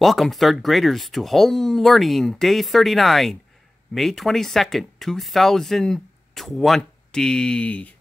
Welcome, third graders, to Home Learning Day 39, May 22nd, 2020.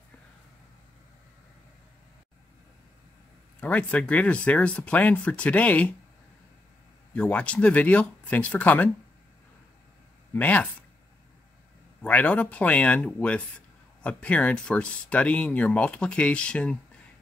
All right, third graders, there's the plan for today. You're watching the video. Thanks for coming. Math. Write out a plan with a parent for studying your multiplication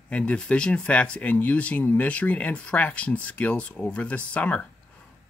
and division facts and using measuring and fraction skills over the summer.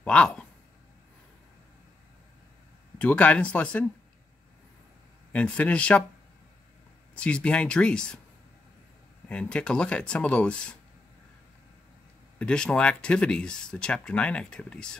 Wow. Do a guidance lesson and finish up Sees Behind Trees and take a look at some of those additional activities, the Chapter 9 activities.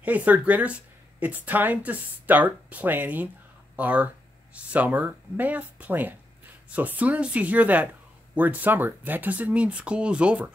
Hey, third graders, it's time to start planning our summer math plan. So as soon as you hear that word summer, that doesn't mean school is over.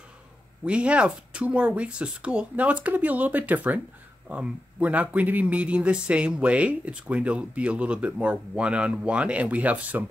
We have two more weeks of school. Now it's going to be a little bit different. Um, we're not going to be meeting the same way. It's going to be a little bit more one-on-one, -on -one, and we have some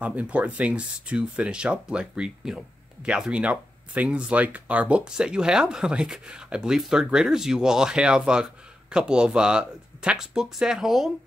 um, important things to finish up, like we, you know, gathering up things like our books that you have. like I believe third graders, you all have a couple of uh, textbooks at home,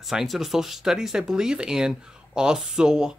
science and social studies, I believe, and also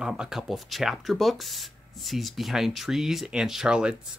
um, a couple of chapter books, Sees Behind Trees and Charlotte's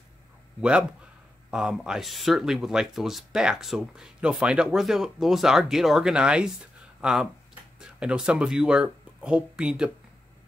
Web. Um, I certainly would like those back. So, you know, find out where the, those are, get organized. Um, I know some of you are hoping to,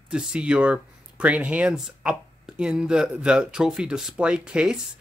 to see your praying hands up in the, the trophy display case.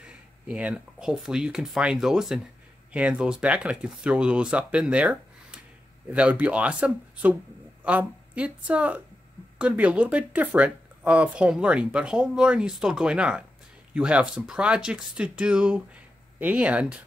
And hopefully you can find those and hand those back and I can throw those up in there. That would be awesome. So um, it's uh, going to be a little bit different of home learning, but home learning is still going on. You have some projects to do, and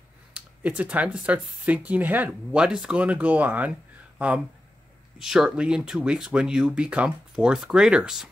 it's a time to start thinking ahead. What is going to go on um, shortly in two weeks when you become fourth graders?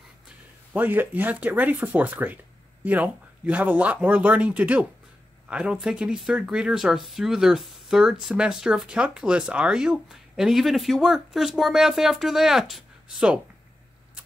Well, you, you have to get ready for fourth grade. You know, you have a lot more learning to do. I don't think any third graders are through their third semester of calculus, are you? And even if you were, there's more math after that. So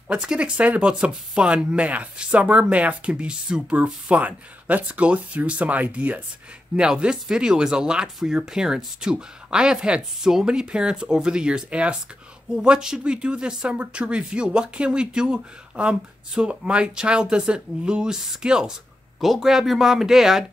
Let's get excited about some fun math. Summer math can be super fun. Let's go through some ideas. Now, this video is a lot for your parents too. I have had so many parents over the years ask, well, what should we do this summer to review? What can we do um, so my child doesn't lose skills? Go grab your mom and dad,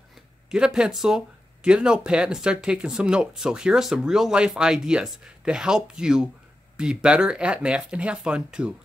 get a pencil, get a notepad, and start taking some notes. So here are some real life ideas to help you be better at math and have fun too.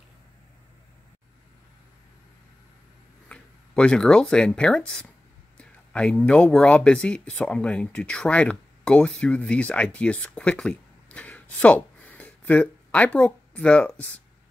Boys and girls and parents, I know we're all busy, so I'm going to try to go through these ideas quickly. So, the I broke the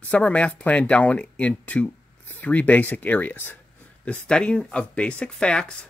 summer math plan down into three basic areas. The studying of basic facts,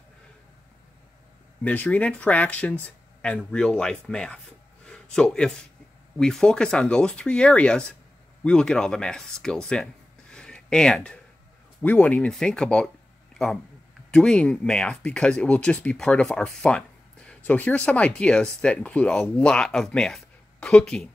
measuring and fractions, and real life math. So if we focus on those three areas, we will get all the math skills in. And we won't even think about um, doing math because it will just be part of our fun. So here's some ideas that include a lot of math. Cooking,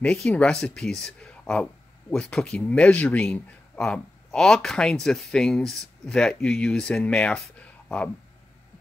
making recipes uh, with cooking, measuring, um, all kinds of things that you use in math. Um,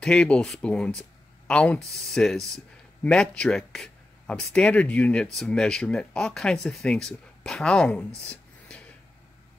tablespoons, ounces, metric, um, standard units of measurement, all kinds of things, pounds.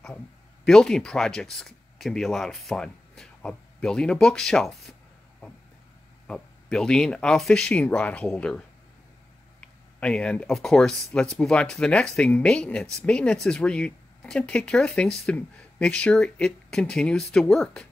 Um, building projects can be a lot of fun. Uh, building a bookshelf, uh, uh, building a fishing rod holder. And of course, let's move on to the next thing maintenance. Maintenance is where you can take care of things to make sure it continues to work.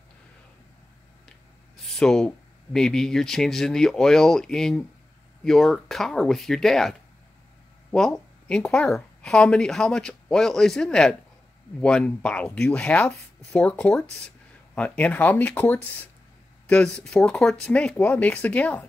So maybe you're changing the oil in your car with your dad. Well, inquire how many how much oil is in that one bottle. Do you have four quarts? Uh, and how many quarts does four quarts make? Well, it makes a gallon.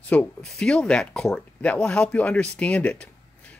So feel that quart. That will help you understand it.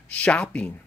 Shopping.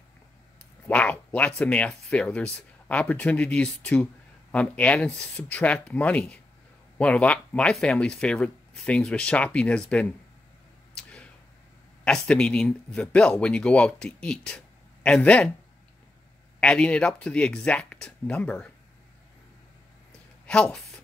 Wow, lots of math there. There's opportunities to um, add and subtract money. One of my family's favorite things with shopping has been estimating the bill when you go out to eat. And then adding it up to the exact number. Health.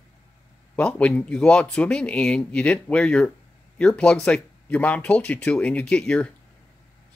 Well, when you go out swimming and you didn't wear your earplugs like your mom told you to, and you get your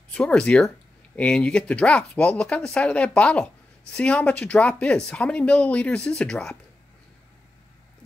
swimmer's ear and you get the drops, well, look on the side of that bottle. See how much a drop is. How many milliliters is a drop?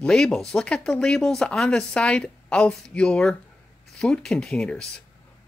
Labels. Look at the labels on the side of your food containers.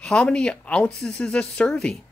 How many ounces is a serving?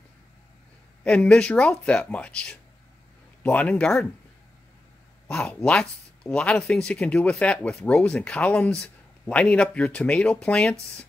And measure out that much. Lawn and garden. Wow, lots, a lot of things you can do with that, with rows and columns, lining up your tomato plants,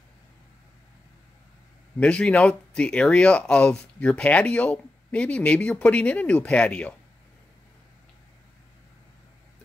measuring out the area of your patio. Maybe, maybe you're putting in a new patio.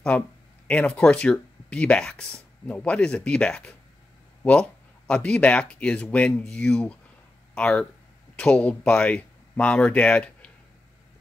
Um, and of course, your bee backs. No, what is a bee back? Well, a bee back is when you are told by mom or dad,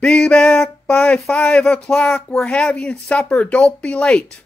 be back by five o'clock. We're having supper. Don't be late.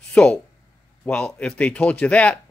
So, well, if they told you that,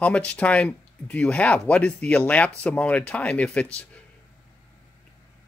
how much time do you have? What is the elapsed amount of time? If it's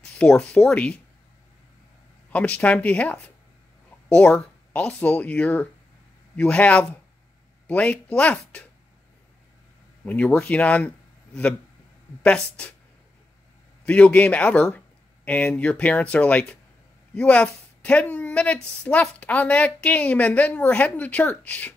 440, how much time do you have? Or also you're you have blank left. When you're working on the best video game ever, and your parents are like, you have 10 minutes left on that game and then we're heading to church.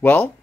Well,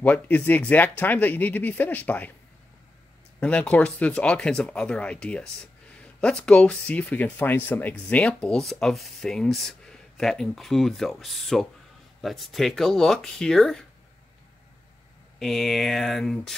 what is the exact time that you need to be finished by? And then, of course, there's all kinds of other ideas. Let's go see if we can find some examples of things that include those. So let's take a look here and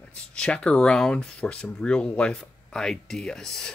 let's check around for some real life ideas.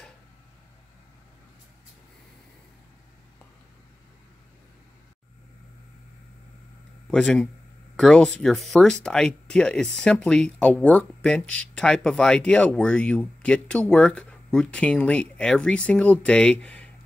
Boys and girls, your first idea is simply a workbench type of idea where you get to work routinely every single day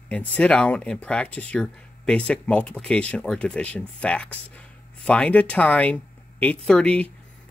and sit down and practice your basic multiplication or division facts. Find a time, 8:30,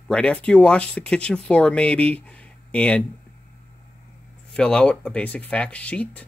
right after you wash the kitchen floor maybe, and fill out a basic fact sheet,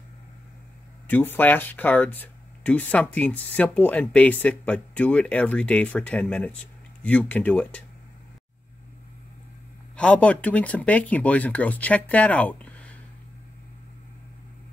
do flashcards, do something simple and basic, but do it every day for 10 minutes. You can do it. How about doing some baking, boys and girls? Check that out.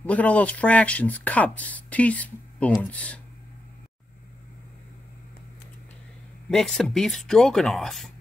Look at all those fractions, cups, teaspoons. Make some beef stroganoff.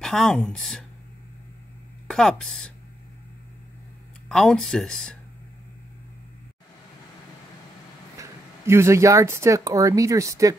Pounds, cups, ounces. Use a yardstick or a meter stick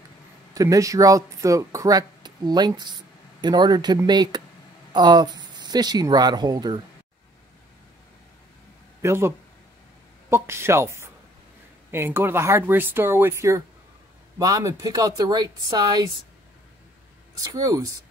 to measure out the correct lengths in order to make a fishing rod holder. Build a bookshelf and go to the hardware store with your mom and pick out the right size screws.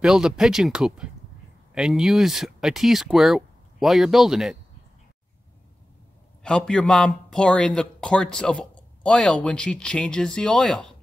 Build a pigeon coop and use a T-square while you're building it. Help your mom pour in the quarts of oil when she changes the oil.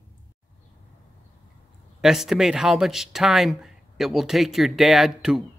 Estimate how much time it will take your dad to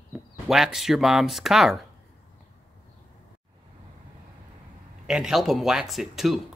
wax your mom's car. And help him wax it too.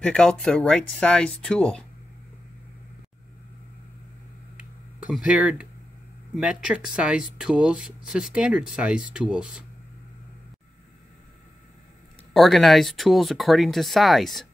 Pick out the right size tool. Compared metric size tools to standard size tools. Organize tools according to size.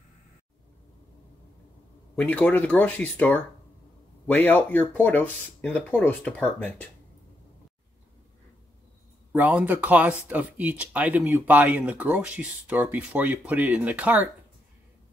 When you go to the grocery store, weigh out your produce in the produce department. Round the cost of each item you buy in the grocery store before you put it in the cart,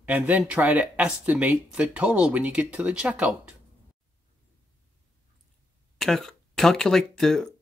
and then try to estimate the total when you get to the checkout. Cal calculate the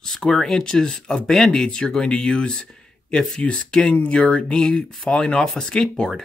square inches of band-aids you're going to use if you skin your knee falling off a skateboard.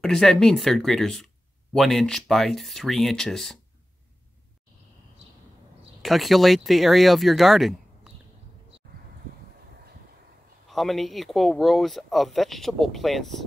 What does that mean, third graders? One inch by three inches. Calculate the area of your garden. How many equal rows of vegetable plants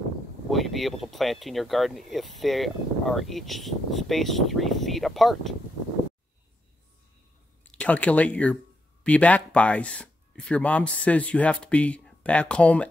will you be able to plant in your garden if they are each spaced three feet apart? Calculate your be back buys If your mom says you have to be back home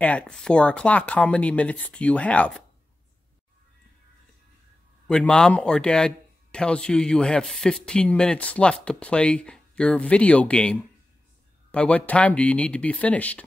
at 4 o'clock, how many minutes do you have? When mom or dad tells you you have 15 minutes left to play your video game, by what time do you need to be finished?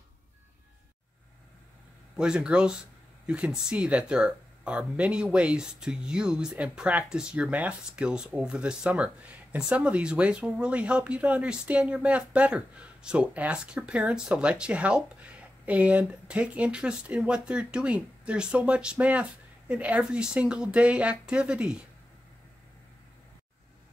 Boys and girls, you can see that there are many ways to use and practice your math skills over the summer. And some of these ways will really help you to understand your math better. So ask your parents to let you help and take interest in what they're doing. There's so much math in every single day activity.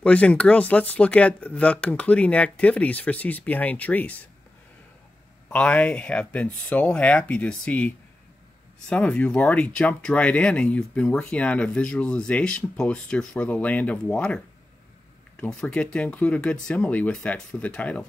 Boys and girls, let's look at the concluding activities for Sees Behind Trees. I have been so happy to see some of you have already jumped right in and you've been working on a visualization poster for the land of water. Don't forget to include a good simile with that for the title.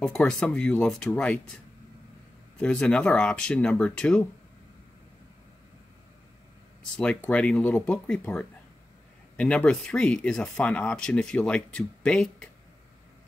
Of course, some of you love to write. There's another option, number two. It's like writing a little book report. And number three is a fun option if you like to bake.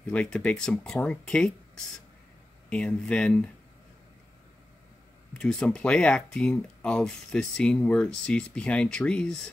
You like to bake some corn cakes and then do some play acting of the scene where it sees Behind Trees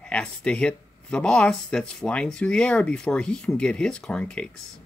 has to hit the boss that's flying through the air before he can get his corn cakes.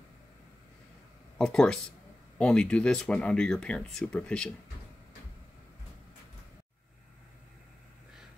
Of course, only do this one under your parents' supervision.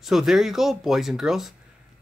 So there you go, boys and girls.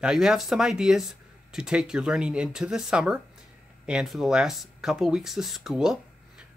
Now you have some ideas to take your learning into the summer and for the last couple weeks of school.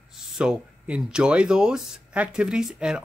So enjoy those activities and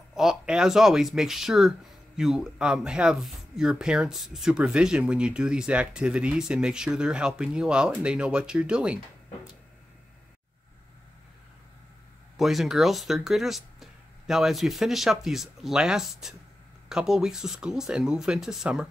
as always, make sure you um, have your parents' supervision when you do these activities and make sure they're helping you out and they know what you're doing. Boys and girls, third graders, now as we finish up these last couple of weeks of schools and move into summer,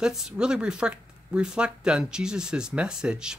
let's really reflect reflect on Jesus' message.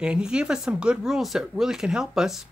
And he gave us some good rules that really can help us.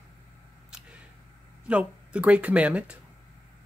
You know, the great commandment,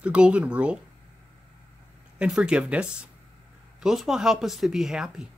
the golden rule, and forgiveness. Those will help us to be happy.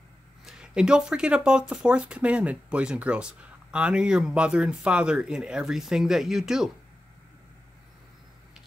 And don't forget about the fourth commandment, boys and girls. Honor your mother and father in everything that you do.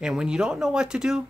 And when you don't know what to do,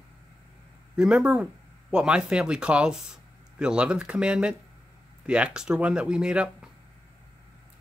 remember what my family calls the 11th commandment, the extra one that we made up.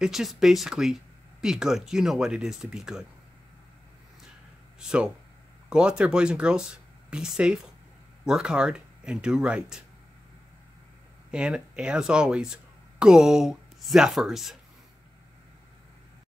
It's just basically be good. You know what it is to be good. So go out there, boys and girls, be safe, work hard, and do right. And as always, go Zephyrs.